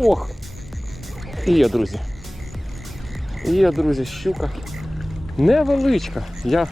Ох! Є, друзі. Є, друзі, щука. Невеличка. Я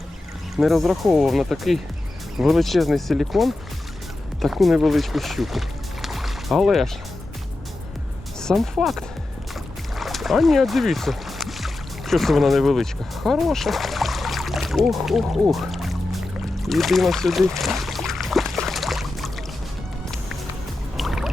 не розраховував на такий величезний силікон, таку невеличку щуку. Але ж сам факт. А ні, дивіться. Що це вона невеличка? Хороша. Ох, ох, ох. Єдина сюди.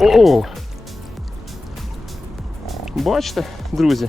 О! Бачите, друзі,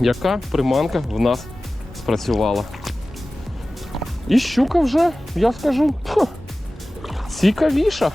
яка приманка в нас спрацювала. І щука вже, я скажу, цікавіша.